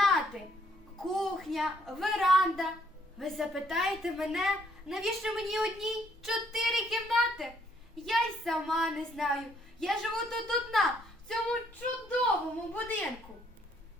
кімнати. Кухня, веранда. Ви запитаєте мене, навіщо мені одній чотири кімнати? Я й сама не знаю. Я живу тут одна, в цьому чудовому будинку.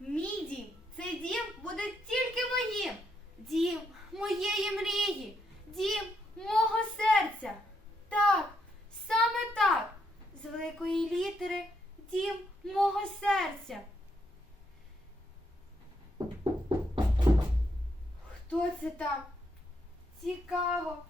Мій дім, цей дім буде тільки моїм. Дім моєї мрії, дім мого серця. Так, саме так. З великої літери дім мого серця. Хто це там? Цікаво.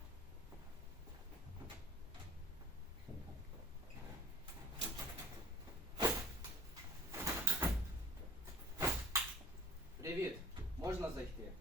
Привіт, можна зайти?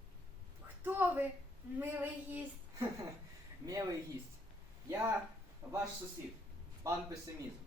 Хто ви, милий гість? Милий гість. Я ваш сусід, пан песимізм.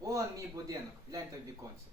Он мій будинок, гляньте в віконці.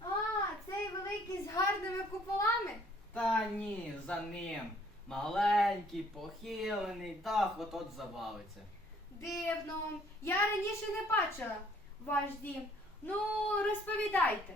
А, цей великий з гарними куполами. Та ні, за ним. Маленький, похилений, дах от-от завалиться. Дивно. Я раніше не бачила ваш дім. Ну, розповідайте.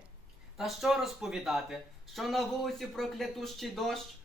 Та що розповідати? Що на вулиці проклятущий дощ?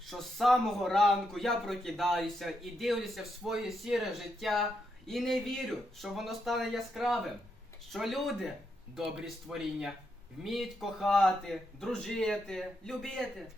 Що з самого ранку я прокидаюся і дивлюся в своє сіре життя і не вірю, що воно стане яскравим. Що люди, добрі створіння, вміють кохати, дружити, любити.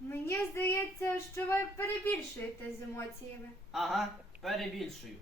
Мені здається, що ви перебільшуєте з емоціями. Ага, перебільшую.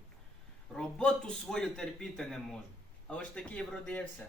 Роботу свою терпіти не можу. Але ж таки і вродився.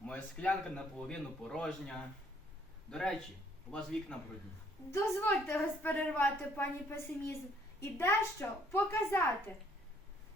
Моя склянка наполовину порожня. До речі, у вас вікна брудні. Дозвольте вас перервати, пані песимізм, і дещо показати.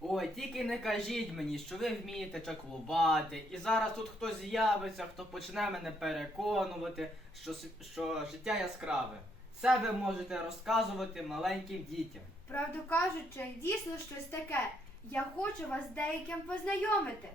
Ой, тільки не кажіть мені, що ви вмієте чаклувати, і зараз тут хтось з'явиться, хто почне мене переконувати, що, що життя яскраве. Це ви можете розказувати маленьким дітям. Правду кажучи, дійсно щось таке. Я хочу вас з деяким познайомити.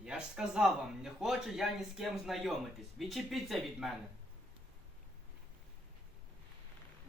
Я ж сказав вам, не хочу я ні з ким знайомитись. Відчепіться від мене.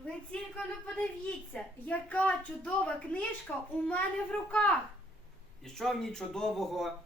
Ви тільки не подивіться, яка чудова книжка у мене в руках. І що в ній чудового?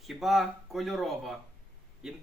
Хіба кольорова? І,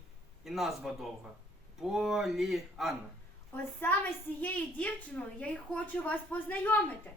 і назва довга. Поліанна. Ось саме з цією дівчиною я й хочу вас познайомити.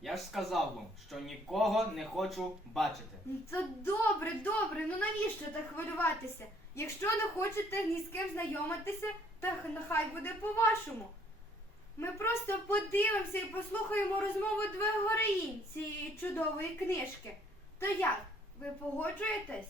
Я ж сказав вам, що нікого не хочу бачити. Ну, Це добре, добре, ну навіщо так хвилюватися? Якщо не хочете ні з ким знайомитися, то нехай буде по-вашому. Ми просто подивимося і послухаємо розмову двох героїнь цієї чудової книжки. То як? Ви погоджуєтесь?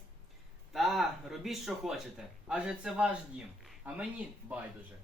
Та, робіть, що хочете, адже це ваш дім, а мені байдуже.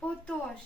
Отож,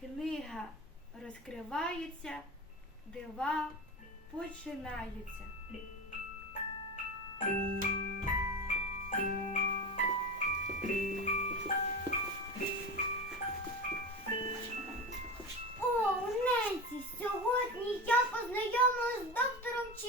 книга розкривається, дива починаються.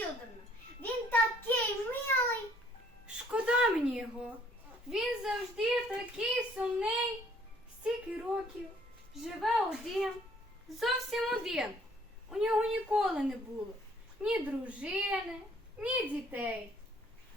Доктором Він такий милий. Шкода мені його. Він завжди такий сумний, стільки років, живе один, зовсім один. У нього ніколи не було ні дружини, ні дітей.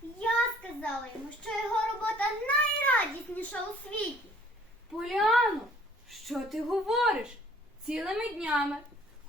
Я сказала йому, що його робота найрадісніша у світі. Поліано, що ти говориш? Цілими днями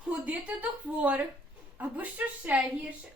ходити до хворих, або що ще гірше,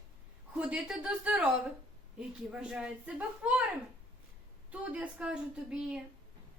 ходити до здорових, які вважають себе хворими. Тут я скажу тобі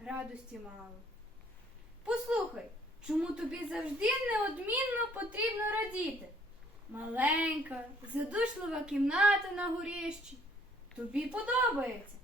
радості мало. Послухай, чому тобі завжди неодмінно потрібно радіти? Маленька, задушлива кімната на горищі. Тобі подобається.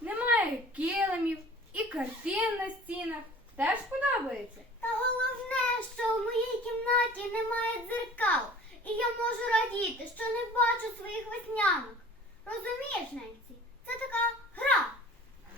Немає килимів і картин на стінах. Теж подобається. Та головне, що в моїй кімнаті немає дзеркал, і я можу радіти, що не бачу своїх веснянок. Розумієш, Ненсі? Це така гра.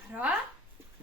Гра?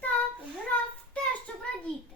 Так, гра в те, щоб радіти.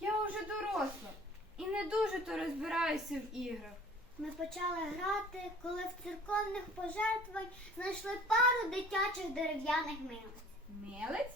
Я вже доросла і не дуже то розбираюся в іграх. Ми почали грати, коли в церковних пожертвувань знайшли пару дитячих дерев'яних милиць. Милець?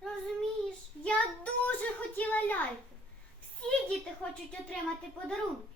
Розумієш, я дуже хотіла ляльку. Всі діти хочуть отримати подарунки.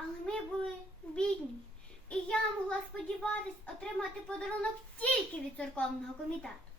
Але ми були бідні, і я могла сподіватись отримати подарунок тільки від церковного комітету.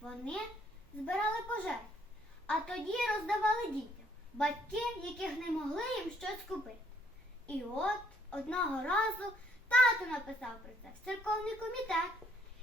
Вони збирали пожертви, а тоді роздавали дітям, батьки, яких не могли їм щось купити. І от одного разу тато написав про це в церковний комітет.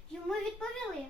Йому відповіли,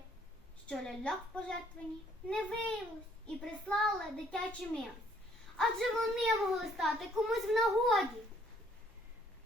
що ляльок в пожертвовані не виявилось і прислали дитячі милості. Адже вони могли стати комусь в нагоді.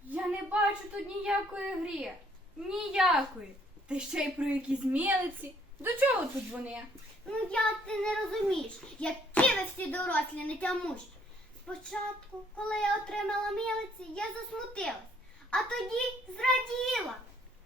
Я не бачу тут ніякої грі. Ніякої. Та ще й про якісь мілиці. До чого тут вони? Ну як ти не розумієш, які ви всі дорослі не тямущі. Спочатку, коли я отримала милиці, я засмутилась, а тоді зраділа.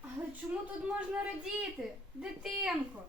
Але чому тут можна радіти, дитинко?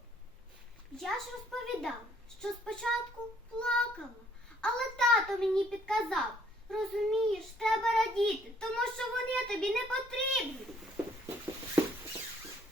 Я ж розповідала, що спочатку плакала, але тато мені підказав. Розумієш, треба радіти, тому що вони тобі не потрібні.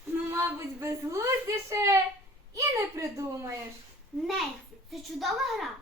Ну, мабуть, безглуздіше і не придумаєш. Ненсі, це чудова гра.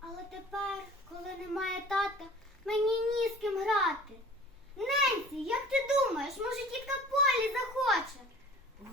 Але тепер, коли немає тата, мені ні з ким грати. Ненсі, як ти думаєш, може тітка Полі захоче?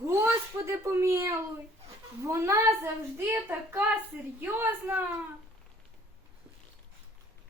Господи помилуй, вона завжди така серйозна.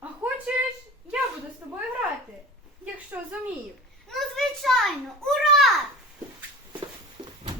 А хочеш, я буду з тобою грати, якщо зумію. Ну, звичайно, ура!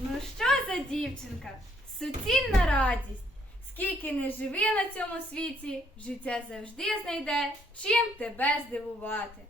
Ну що за дівчинка? Суцільна радість. Скільки не живи на цьому світі, життя завжди знайде, чим тебе здивувати.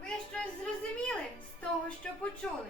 Ви щось зрозуміли з того, що почули?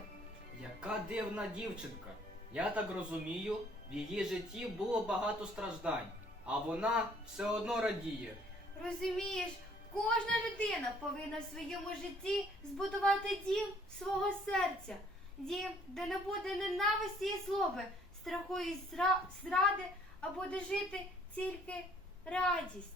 Яка дивна дівчинка. Я так розумію, в її житті було багато страждань, а вона все одно радіє. Розумієш, кожна людина повинна в своєму житті збудувати дім свого серця. Дім, де не буде ненависті і злоби, страху і зра- зради, а буде жити тільки радість.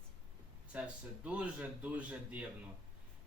Це все дуже-дуже дивно.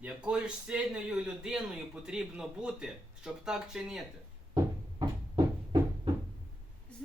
Якою ж сильною людиною потрібно бути, щоб так чинити?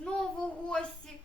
Знову гості.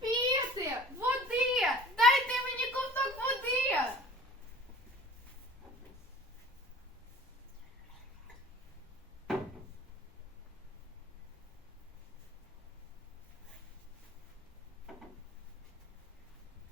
Піти! Води! Дайте мені ковток води!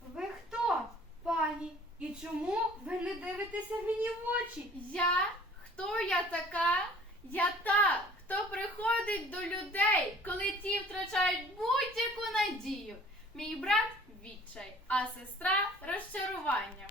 Ви хто, пані? І чому ви не дивитеся мені в очі? Я? Хто я така? Я та, хто приходить до людей, коли ті втрачають будь-яку надію. Мій брат відчай, а сестра розчарування.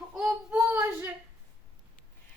О Боже!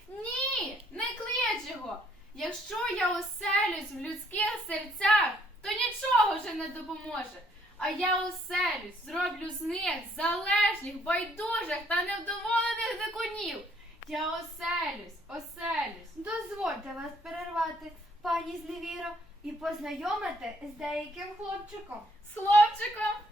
Ні, не клич його. Якщо я оселюсь в людських серцях, то нічого вже не допоможе. А я оселюсь, зроблю з них залежних, байдужих та невдоволених дикунів. Я оселюсь, оселюсь. Дозвольте вас перервати, пані Зневіро, і познайомити з деяким хлопчиком. З хлопчиком?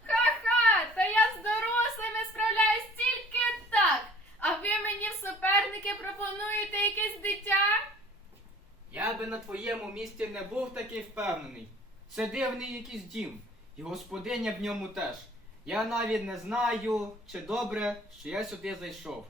Ха-ха! Та я з дорослими справляюсь тільки так. А ви мені в суперники пропонуєте якесь дитя? Я би на твоєму місці не був такий впевнений. Це дивний якийсь дім, і господиня в ньому теж. Я навіть не знаю, чи добре, що я сюди зайшов.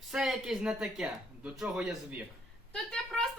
Все якесь не таке, до чого я звик. То ти просто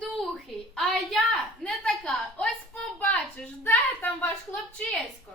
слабодухий, а я не така. Ось побачиш, де там ваш хлопчисько?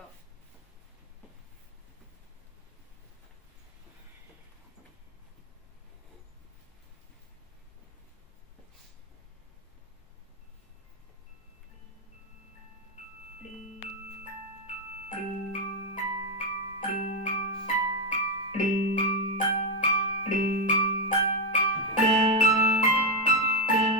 Люди,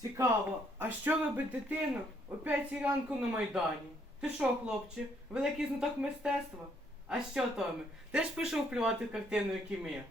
Цікаво, а що робить дитина о п'ятій ранку на Майдані? Ти що, хлопче, великий знаток мистецтва? А що, Томе, теж пішов плювати картину, як і ми?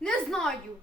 Не знаю.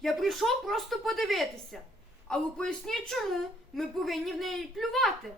Я прийшов просто подивитися. Але поясніть, чому ми повинні в неї плювати.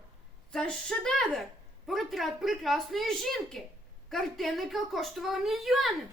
Це ж шедевр, портрет прекрасної жінки. Картина, яка коштувала мільйони.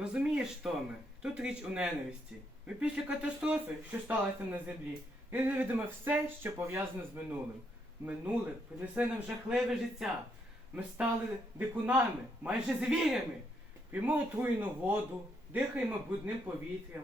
Розумієш, Томе, тут річ у ненависті. Ми після катастрофи, що сталося на землі, ненавидимо все, що пов'язане з минулим. Минуле принесе нам жахливе життя. Ми стали дикунами, майже звірями. П'ємо отруєну воду, дихаємо брудним повітрям.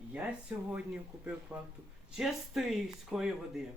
Я сьогодні купив кварту чистої гірської води.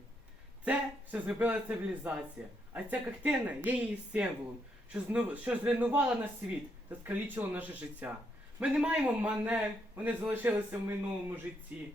Це все зробила цивілізація, а ця картина є її символом, що, знов- що зруйнувала наш світ та скалічила наше життя. Ми не маємо манер, вони залишилися в минулому житті.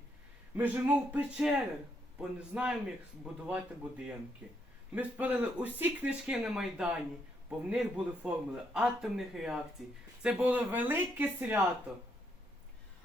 Ми живемо в печерах, бо не знаємо, як збудувати будинки. Ми спалили усі книжки на Майдані, бо в них були формули атомних реакцій. Це було велике свято.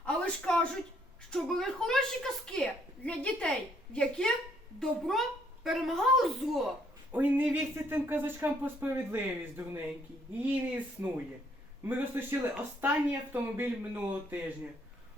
Але ж кажуть, що були хороші казки для дітей, в яких добро перемагало зло. Ой, не вірте тим казочкам про справедливість, дурненький. Її не існує. Ми розтощили останній автомобіль минулого тижня.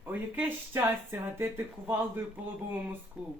Ой, яке щастя гатити кувалдою по лобовому склу.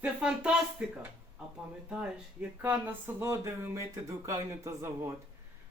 Це фантастика! А пам'ятаєш, яка насолода вимити друкарню та завод.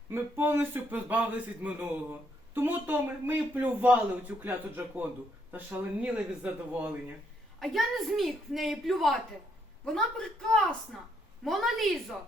Ми повністю позбавились від минулого. Тому, Томе, ми і плювали у цю кляту Джаконду та шаленіли від задоволення. А я не зміг в неї плювати. Вона прекрасна. Мона Лізо.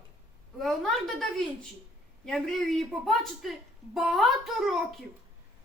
Леонардо да Вінчі. Я мрію її побачити багато років.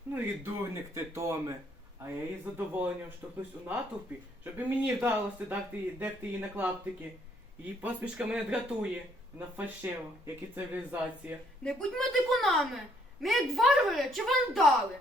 Ну і дурник ти, Томе. А я із задоволенням штовхнусь у натовпі, щоб і мені вдалося дати її, дерти її на клаптики. Її посмішка мене дратує. Вона фальшива, як і цивілізація. Не будьмо дикунами. Ми як варвари чи вандали.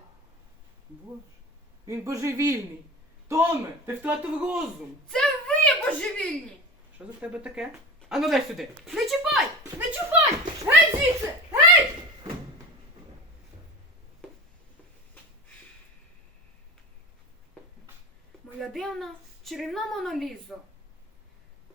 Боже, він божевільний. Томе, ти втратив розум. Це ви божевільні. Що за в тебе таке? Ану дай сюди. Не чіпай! Не чіпай! Геть звідси! Геть! Моя дивна чарівна Монолізо.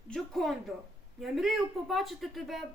Джокондо, я мрію побачити тебе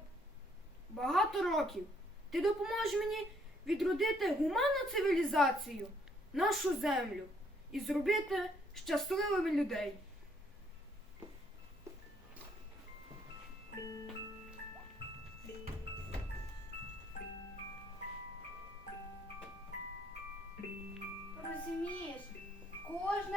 багато років. Ти допоможеш мені відродити гуманну цивілізацію, нашу землю і зробити щасливими людей.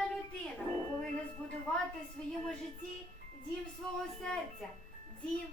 Людина повинна збудувати в своєму житті дім свого серця, дім,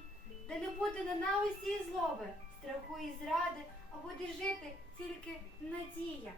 де не буде ненависті і злоби, страху і зради, а буде жити тільки надія.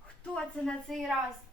Хто це на цей раз?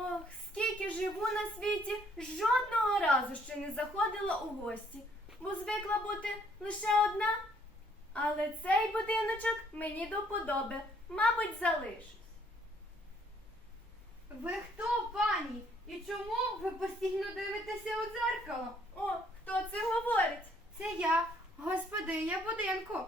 Ох, скільки живу на світі, жодного разу ще не заходила у гості, бо звикла бути лише одна. Але цей будиночок мені до подоби, мабуть, залишусь. Ви хто, пані? І чому ви постійно дивитеся у дзеркало? О, хто це говорить? Це я, господиня будинку.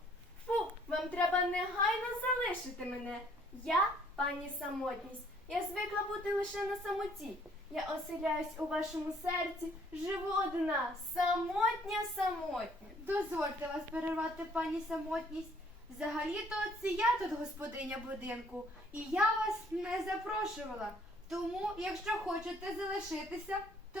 Фу, вам треба негайно залишити мене. Я, пані самотність, я звикла бути лише на самоті. Я оселяюсь у вашому серці, живу одна, самотня, самотня. Дозвольте вас перервати, пані самотність. Взагалі-то це я тут господиня будинку, і я вас не запрошувала. Тому, якщо хочете залишитися, то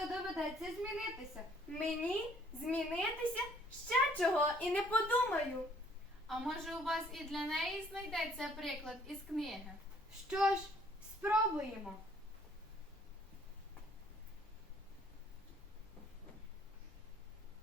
доведеться змінитися. Мені змінитися? Ще чого і не подумаю. А може у вас і для неї знайдеться приклад із книги? Що ж, спробуємо.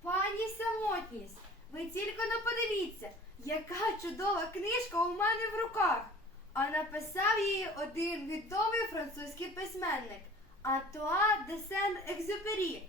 Пані самотність, ви тільки не подивіться, яка чудова книжка у мене в руках. А написав її один відомий французький письменник Антуа де Сен-Екзюпері.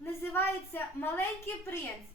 Називається Маленький принц.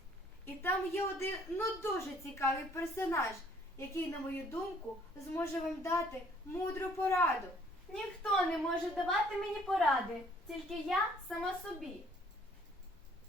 І там є один ну дуже цікавий персонаж, який, на мою думку, зможе вам дати мудру пораду. Ніхто не може давати мені поради, тільки я сама собі.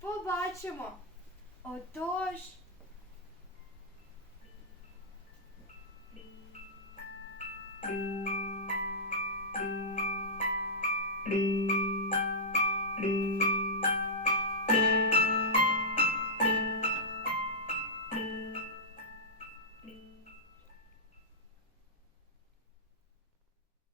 Побачимо. Отож.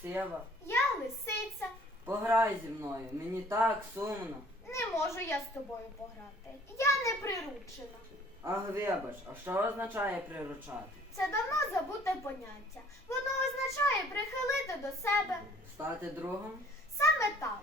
Красива. Я лисиця. Пограй зі мною, мені так сумно. Не можу я з тобою пограти. Я не приручена. Ах, вибач, а що означає приручати? Це давно забуте поняття. Воно означає прихилити до себе. Стати другом? Саме так.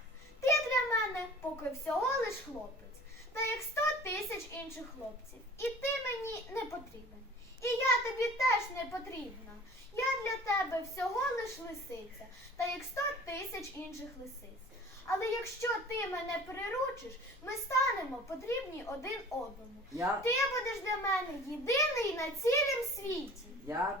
Ти для мене поки всього лиш хлопець, та як сто тисяч інших хлопців. І ти мені не потрібен. І я тобі теж не потрібна. Я для тебе всього лиш лисиця, та як сто тисяч інших лисиць. Але якщо ти мене приручиш, ми станемо потрібні один одному. Я, Ти будеш для мене єдиний на цілім світі. я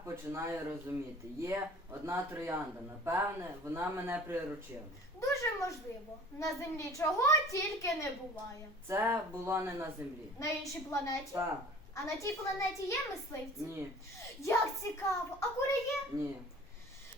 починаю розуміти. Є одна троянда, напевне, вона мене приручила. Дуже можливо. На землі чого тільки не буває. Це було не на землі. На іншій планеті. Так, А на тій планеті є мисливці? ні, Як цікаво, а кури є? ні.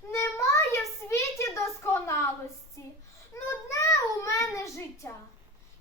Немає в світі досконалості. Нудне у мене життя.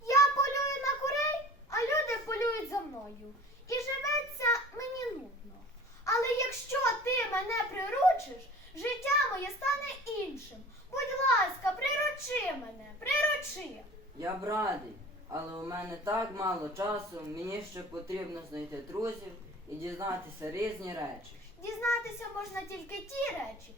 Я полюю на курей, а люди полюють за мною. І живеться мені нудно. Але якщо ти мене приручиш, життя моє стане іншим. Будь ласка, приручи мене, приручи. Я б радий, але у мене так мало часу, мені ще потрібно знайти друзів і дізнатися різні речі. Дізнатися можна тільки ті речі,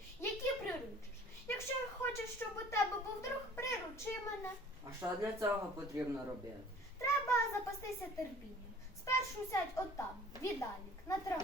які приручиш. Якщо хочеш, щоб у тебе був друг, приручи мене. А що для цього потрібно робити? Треба запастися терпінням. Спершу сядь отам, віддалік, на траву.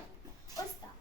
Ось так.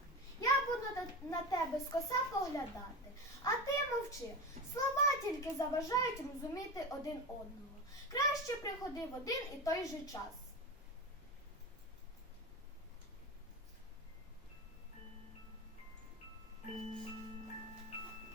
Буду на, тебе скоса поглядати, а ти мовчи. Слова тільки заважають розуміти один одного. Краще приходи в один і той же час.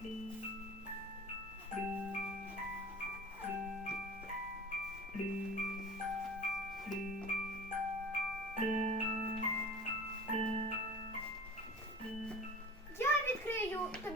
Я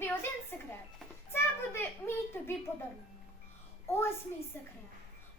тобі один секрет. Це буде мій тобі подарунок. Ось мій секрет.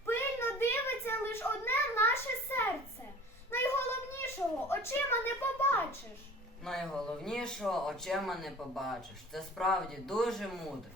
Пильно дивиться лиш одне наше серце. Найголовнішого очима не побачиш. Найголовнішого очима не побачиш. Це справді дуже мудро.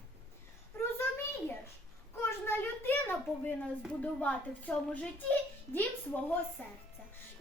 Розумієш, кожна людина повинна збудувати в цьому житті дім свого серця.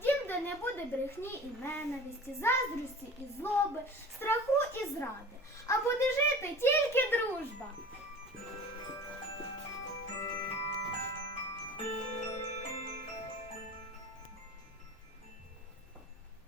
Дім, де не буде брехні і ненависті, заздрості і злоби, страху і зради. А буде жити тільки дружба.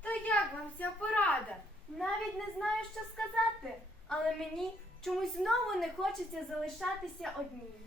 То як вам ця порада? Навіть не знаю, що сказати, але мені чомусь знову не хочеться залишатися одній.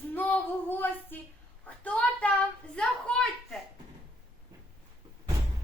Знову гості. Хто там? Заходьте.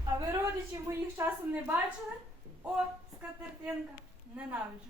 А ви родичів моїх часом не бачили? О, скатертинка, ненавиджу.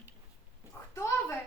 Хто ви?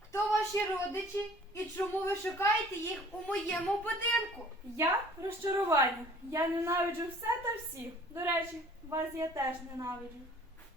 Хто ваші родичі і чому ви шукаєте їх у моєму будинку? Я розчарування. Я ненавиджу все та всіх. До речі, вас я теж ненавиджу.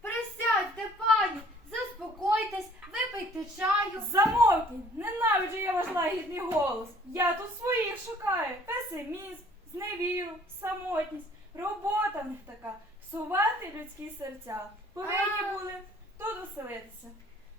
Присядьте, пані, заспокойтесь, випийте чаю. Замовкніть! Ненавиджу я ваш лагідний голос. Я тут своїх шукаю. Песимізм, зневіру, самотність. Робота в них така. Сувати людські серця. Повинні А. були тут оселитися.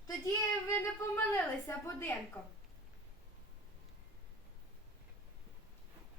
Тоді ви не помилилися будинком.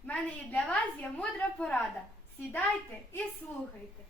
У мене і для вас є мудра порада. Сідайте і слухайте.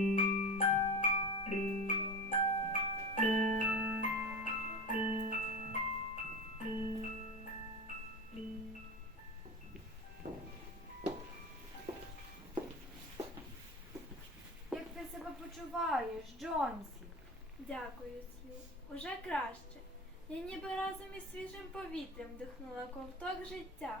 Ковток життя.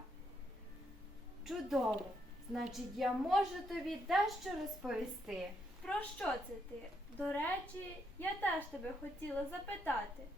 Чудово. Значить, я можу тобі дещо розповісти. Про що це ти? До речі, я теж тебе хотіла запитати,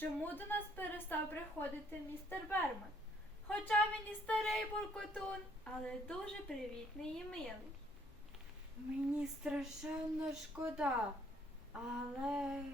чому до нас перестав приходити містер Берман? Хоча він і старий буркотун, але дуже привітний і милий. Мені страшенно шкода, але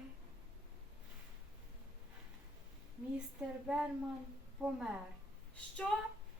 Містер Берман помер. Що?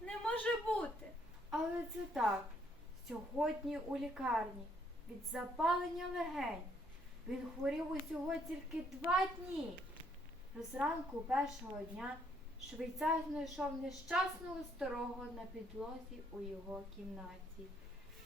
Не може бути. Але це так. Сьогодні у лікарні від запалення легень. Він хворів усього тільки два дні. Зранку першого дня швейцар знайшов нещасного старого на підлозі у його кімнаті.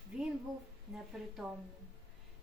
Він був непритомним.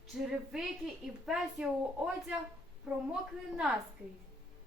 Черевики і весь його одяг промокли наскрізь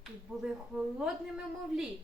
і були холодними, мов лід.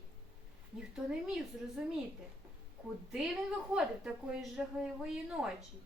Ніхто не міг зрозуміти, куди він виходив такої жахливої ночі.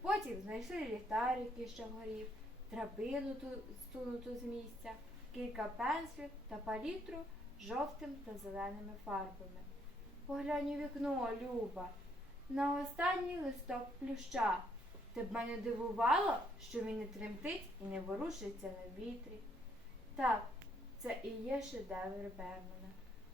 Потім знайшли ліхтар, який ще горів, драбину ту, стунуту з місця, кілька пенслів та палітру жовтим та зеленими фарбами. Поглянь у вікно, Люба, на останній листок плюща. Тебе не дивувало, що він не тремтить і не ворушиться на вітрі? Так, це і є шедевр Бермана.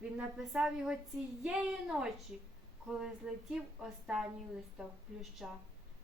Він написав його цієї ночі, коли злетів останній листок плюща.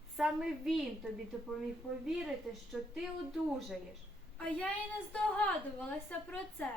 Саме він тобі допоміг повірити, що ти одужаєш. А я і не здогадувалася про це.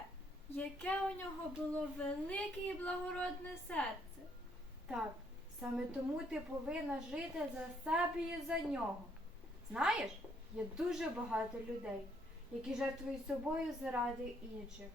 Яке у нього було велике і благородне серце. Так, саме тому ти повинна жити за себе і за нього. Знаєш, є дуже багато людей, які жертвують собою заради інших.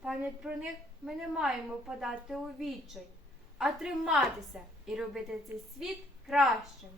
Пам'ять про них ми не маємо подати у відчай, а триматися і робити цей світ кращим.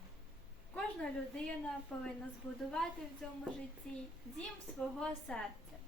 Кожна людина повинна збудувати в цьому житті дім свого серця.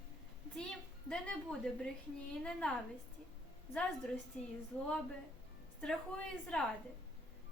Дім, де не буде брехні і ненависті, заздрості і злоби, страху і зради.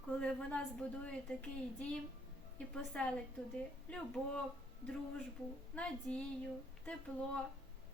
Коли вона збудує такий дім і поселить туди любов, дружбу, надію, тепло,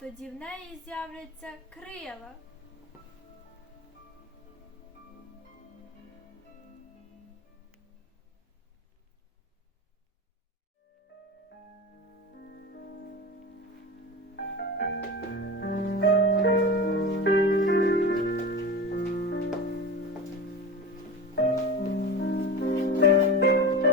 тоді в неї з'являться крила.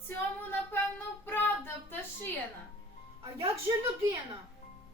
Цьому, напевно, правда пташина. А як же людина?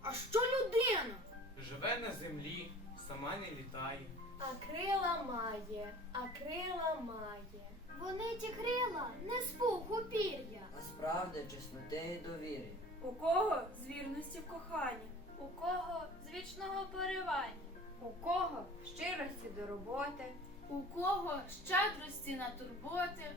А що людина? Живе на землі, сама не літає. А крила має, а крила має. Вони ті крила не з пуху пір'я. А справди, чесноти і довір'я. У кого з вірності в коханні? У кого з вічного поривання, у кого щирості до роботи, У кого щедрості на турботи,